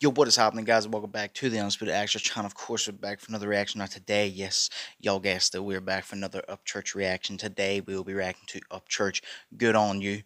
Yo, what is happening, guys? Welcome back to the Undisputed Action channel. Of course, we're back for another reaction. Not today, yes, y'all guessed it. We're back for another Upchurch reaction. Today, we will be reacting to Upchurch. Good on you.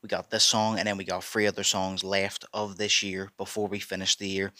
We got this song, and then we got three other songs left of this year before we finish the year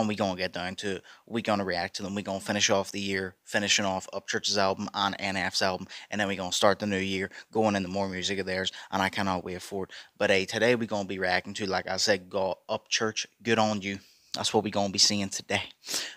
and we gonna get down to. We gonna react to them. We gonna finish off the year, finishing off Upchurch's album and NF's album, and then we gonna start the new year, going into more music of theirs, and I cannot wait for it. But hey, today we gonna be reacting to, like I said, got Upchurch, good on you. That's what we gonna be seeing today.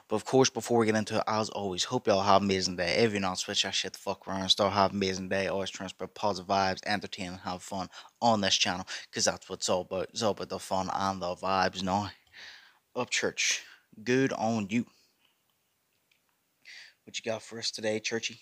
But of course, before we get into it, as always, hope y'all have amazing day. If you're not, switch that shit the fuck around. Start have amazing day. Always transfer positive vibes, entertain, and have fun on this channel, because that's what's all about. It's all about the fun and the vibes now. Upchurch. Good on you. What you got for us today, Churchy?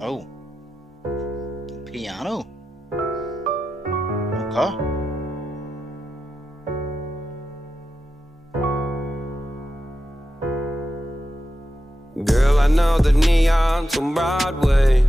Oh. Piano. Okay. Girl, I know the neons on Broadway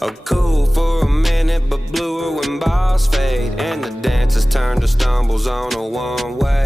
are cool for a minute, but bluer when bars fade and the dancers turn to stumbles on a one way.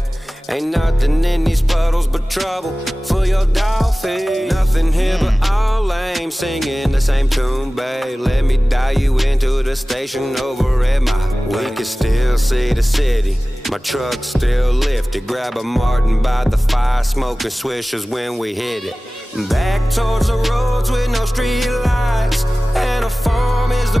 Ain't nothing in these puddles but trouble for your dolphin. Nothing here but all lame singing the same tune, babe. Let me dial you into the station over at my. We can still see the city. My truck still lifted. Grab a Martin by the fire, smoking swishers when we hit it. Back towards the roads with no street lights. And a farm is the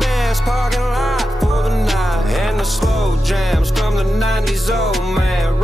best parking lot for the night. And the slow jams from the 90s, old man.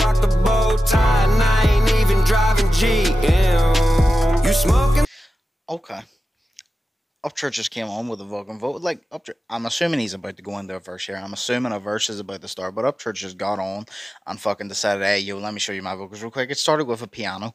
Okay. Upchurch just came on with a Vulcan vote. Like Upchurch, I'm assuming he's about to go into a verse here. I'm assuming a verse is about to start, but Upchurch just got on and fucking decided, hey, yo, let me show you my vocals real quick. It started with a piano,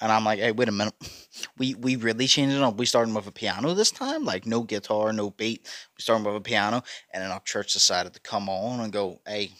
and I'm like, hey, wait a minute, we we really changed it up. We starting with a piano this time, like no guitar, no beat. We starting with a piano, and then Upchurch decided to come on and go, hey,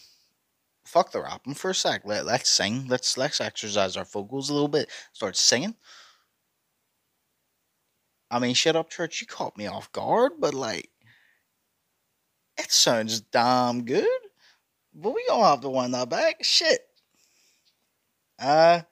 fuck the rapping for a sec. Let let's sing. Let's let's exercise our vocals a little bit. Start singing. I mean, shut up, church. You caught me off guard, but like, it sounds damn good. But we gonna have to wind that back. Shit. Uh.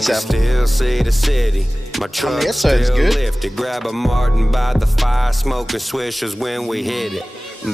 Still see the city. My truck I mean, still good. lifted. Grab a Martin by the fire, smoking swishers when we hit it.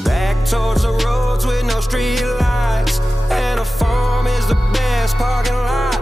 Back towards the roads with no street lights. And a farm is the best parking lot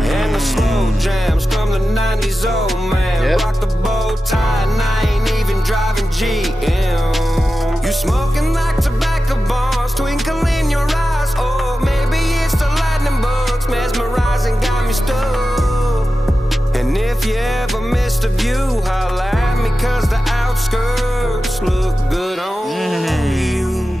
jams from the 90s, oh man. Yep. Rock the bow tie, and I ain't even driving GM. You smoking like tobacco bars, twinkle in your eyes. Oh, maybe it's the lightning bugs mesmerizing, got me stuck. And if you ever missed a view, holla at me, cause the outskirts look good on mm. you.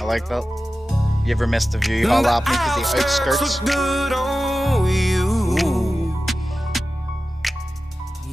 I like that. You ever missed a view, You holla at me, cause the outskirts look good on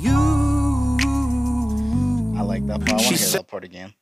you. that part. I want to hear that part again.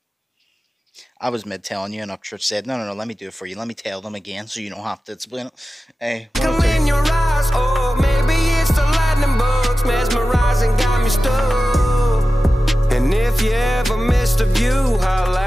I was mid telling you, and Upchurch said, "No, no, no. Let me do it for you. Let me tell them again, so you don't have to explain it." Hey, come in your eyes, oh, maybe it's the lightning bugs mesmerizing, got me stuck. And if you ever missed a view, holla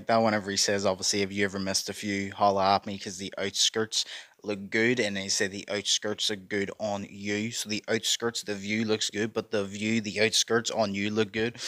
like that whenever he says, obviously, if you ever missed a few, holla at me because the outskirts look good. And he said the outskirts look good on you. So the outskirts, the view looks good, but the view, the outskirts on you look good.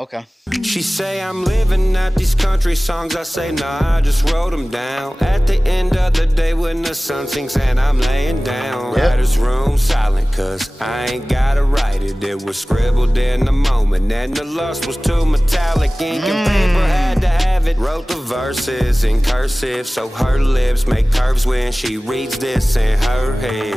Okay. She say I'm living out these country songs. I say nah, I just wrote them down. At the end of the day when the sun sinks and I'm laying down. Yep. Writer's room silent cause I ain't gotta write it. It was scribbled in the moment and the lust was too metallic. Ink and paper mm. had to have it. Wrote the verses in cursive so her lips make curves when she reads this in her head.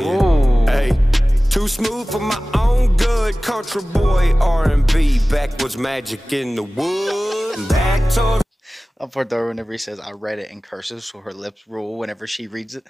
Ooh. Hey. Too smooth for my own country boy R&B, backwards magic in the wood. Back to Up for Darwin whenever he says, I read it in cursive, so her lips roll whenever she reads it.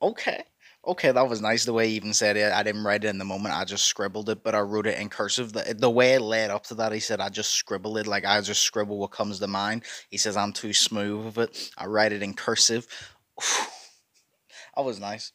Okay. okay, that was nice the way he even said it. I didn't write it in the moment. I just scribbled it, but I wrote it in cursive. The, the way it led up to that, he said, I just scribble it. Like I just scribble what comes to mind. He says, I'm too smooth with it. I write it in cursive. that was nice.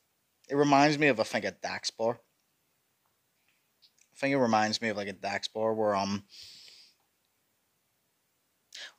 It reminds me of, I think, a Dax bar. I think it reminds me of like a Dax bar where, um,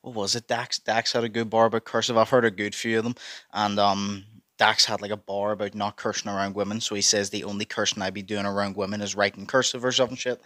what was it? Dax Dax had a good bar about cursive. I've heard a good few of them, and um, Dax had like a bar about not cursing around women, so he says the only cursing I'd be doing around women is writing cursive or something shit.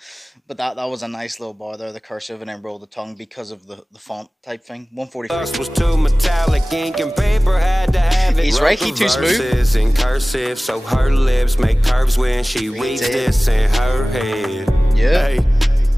But that that was a nice little bar there, the cursive, and then roll the tongue because of the, the font type thing. One forty three. was too metallic, ink and paper had to have it. He's right, he too smooth. in cursive, so her lips make curves when she reads this in her head. Yeah. Hey.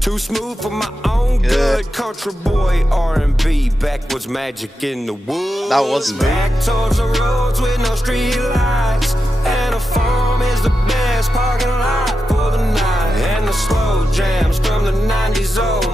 Too smooth for my own good. good. Country boy R&B, backwards magic in the woods. That was smooth. Back towards the roads with no street lights. And a farm is the best parking lot for the night. And the slow jams from the 90s, oh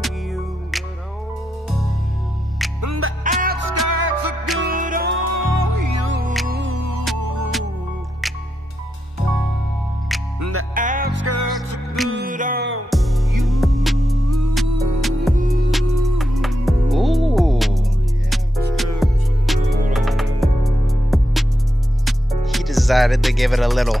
decided to give it a little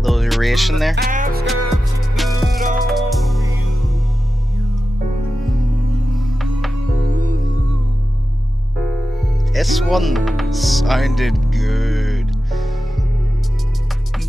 little duration there. This one sounded good.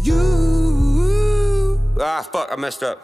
You ah fuck, I messed up.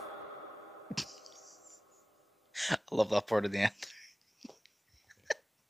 I love that part of the end.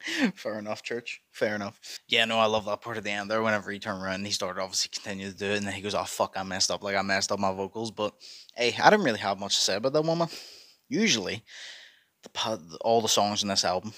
Fair enough, church. Fair enough. Yeah, no, I love that part of the end there. Whenever he turned around, he started obviously continue to do it, and then he goes, "Oh fuck, I messed up. Like I messed up my vocals." But hey, I didn't really have much to say about that woman. Usually, the all the songs in this album,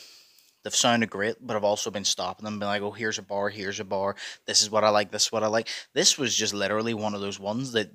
they've sounded great, but I've also been stopping them, being like, "Oh, here's a bar, here's a bar. This is what I like. This is what I like." This was just literally one of those ones that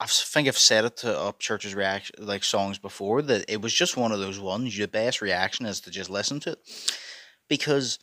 I think I've said it to uh, Upchurch's reaction like songs before that it was just one of those ones. Your best reaction is to just listen to it because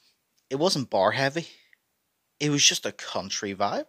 it wasn't bar heavy. It was just a country vibe.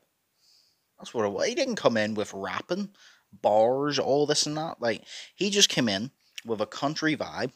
That's what it was. He didn't come in with rapping, bars, all this and that. Like he just came in with a country vibe,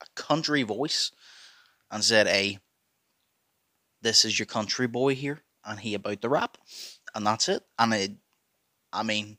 a country voice, and said, "Hey, this is your country boy here, and he about the rap," and that's it. And it, I mean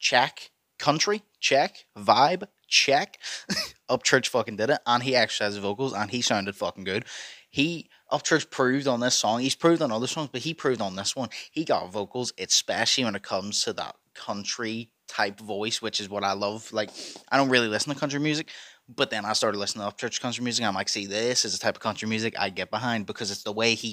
check. Country, check. Vibe, check. Upchurch fucking did it, and he has vocals, and he sounded fucking good. He Upchurch proved on this song. He's proved on other songs, but he proved on this one. He got vocals, especially when it comes to that country type voice, which is what I love. Like I don't really listen to country music, but then I started listening to Upchurch country music. I'm like, see, this is the type of country music I get behind because it's the way he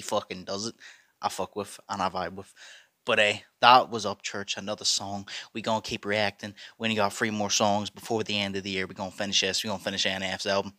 fucking does it. I fuck with and I vibe with. But hey, that was Upchurch, another song. we gonna keep reacting. We only got three more songs before the end of the year. we gonna finish this. we gonna finish NF's album.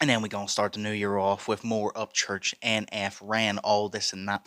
And then we gonna start the new year off with more Upchurch, NF, Ran, all this and that.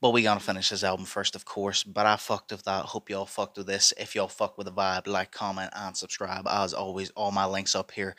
But we gonna finish this album first, of course. But I fucked with that. Hope y'all fucked with this. If y'all fuck with the vibe, like, comment, and subscribe. As always, all my links up here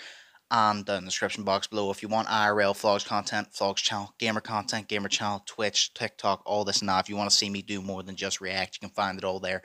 and down in the description box below if you want IRL vlogs content, vlogs channel, gamer content, gamer channel, Twitch, TikTok, all this and that. If you want to see me do more than just react, you can find it all there.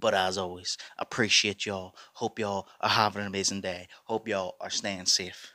But as always, appreciate y'all. Hope y'all are having an amazing day. Hope y'all are staying safe.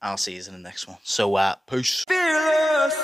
I'll see you in the next one. So, uh, peace. Fearless.